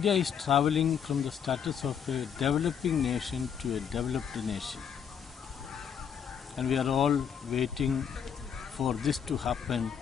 India is traveling from the status of a developing nation to a developed nation. And we are all waiting for this to happen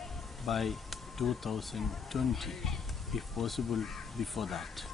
by 2020, if possible before that.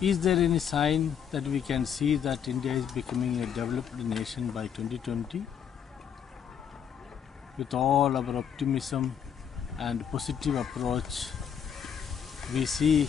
Is there any sign that we can see that India is becoming a developed nation by 2020? With all our optimism and positive approach, we see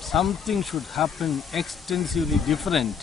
something should happen extensively different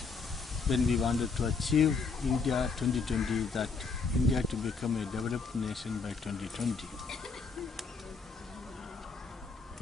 when we wanted to achieve India 2020, that India to become a developed nation by 2020.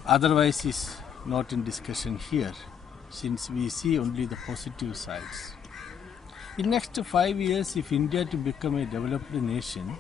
Otherwise is not in discussion here since we see only the positive sides. In next five years, if India to become a developed nation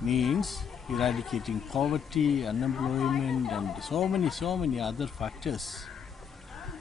means eradicating poverty, unemployment, and so many, so many other factors,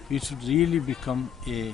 we should really become a,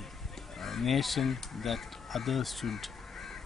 nation that others should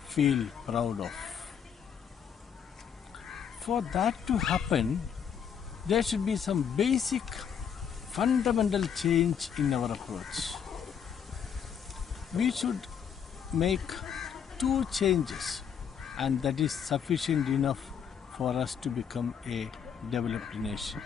feel proud of. For that to happen, there should be some basic fundamental change in our approach. We should make two changes, and that is sufficient enough for us to become a developed nation.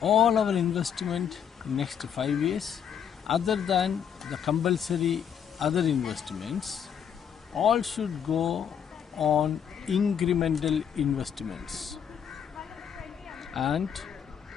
All our investment in next five years, other than the compulsory other investments, all should go on incremental investments and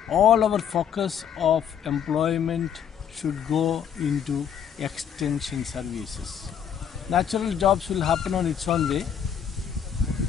all our focus of employment should go into extension services. Natural jobs will happen on its own way.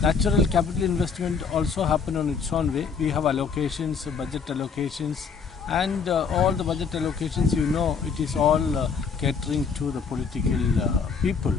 Natural capital investment also happen on its own way. We have allocations, budget allocations, and uh, all the budget allocations, you know, it is all uh, catering to the political uh, people,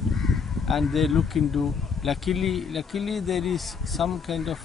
and they look into. Luckily, luckily there is some kind of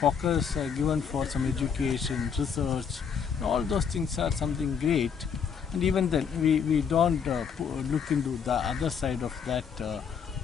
focus uh, given for some education, research, all those things are something great. And even then, we, we don't uh, look into the other side of that, uh,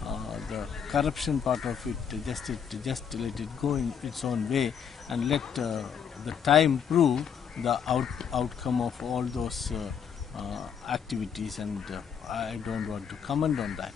Uh, the corruption part of it, just, it, just let it go in its own way and let uh, the time prove the out, outcome of all those uh, activities and I don't want to comment on that.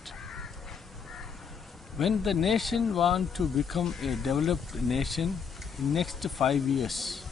When the nation want to become a developed nation, in next five years,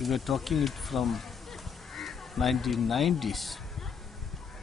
we were talking it from 1990s.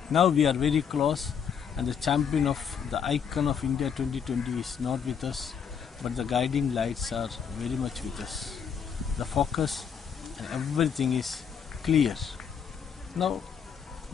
Now we are very close, and the champion of the icon of India 2020 is not with us, but the guiding lights are very much with us. The focus and everything is clear. Now,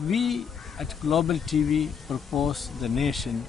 we at Global TV propose the nation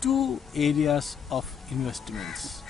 two areas of investments.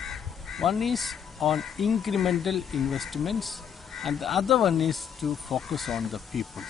One is on incremental investments and the other one is to focus on the people.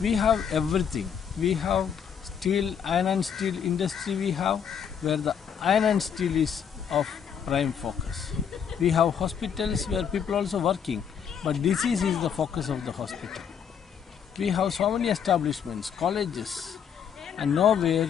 We have everything. We have steel, iron and steel industry we have where the iron and steel is of prime focus. We have hospitals where people also working but disease is the focus of the hospital. We have so many establishments, colleges and nowhere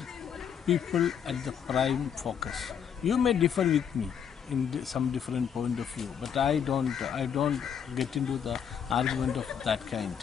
people at the prime focus. You may differ with me in some different point of view, but I don't. I don't get into the argument of that kind.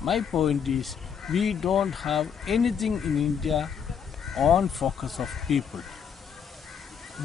My point is, we don't have anything in India on focus of people.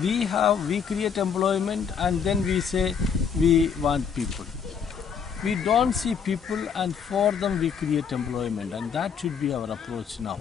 We have we create employment and then we say we want people. We don't see people and for them we create employment and that should be our approach now.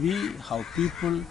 We have people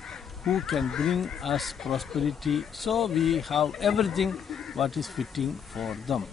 who can bring us prosperity. So we have everything what is fitting for them.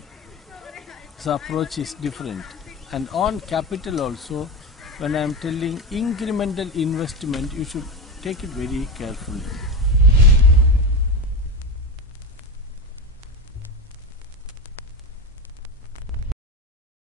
The approach is different. And on capital also, when I am telling incremental investment, you should take it very carefully.